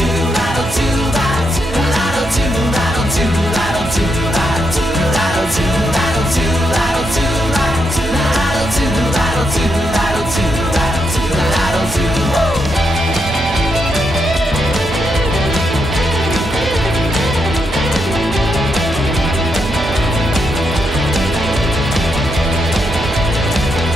do that.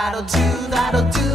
that'll do, that'll do.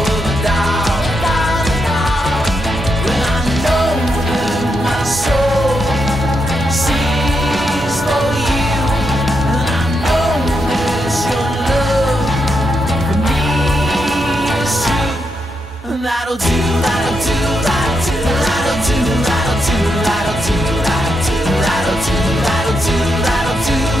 that'll do, that'll do, that'll do, that'll do, that'll do, that'll do, that'll do, that'll do, that'll do, that'll do.